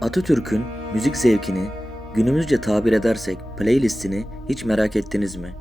Atatürk'ün müzik zevkini günümüzce tabir edersek playlistini hiç merak ettiniz mi?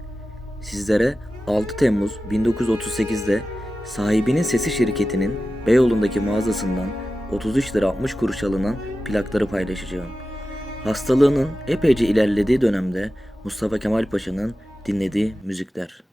Sizlere 6 Temmuz 1938'de sahibinin sesi şirketinin Beyoğlu'ndaki mağazasından 33 lira 60 kuruş alınan plakları paylaşacağım. Hastalığının epeyce ilerlediği dönemde Mustafa Kemal Paşa'nın dinlediği müzikler.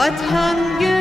Batan gün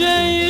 愿意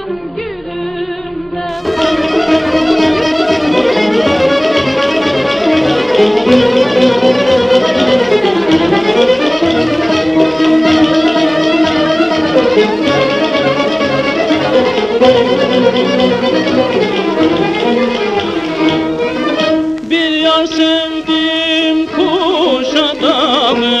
sevdim kuş adamı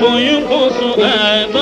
Boyu posu eder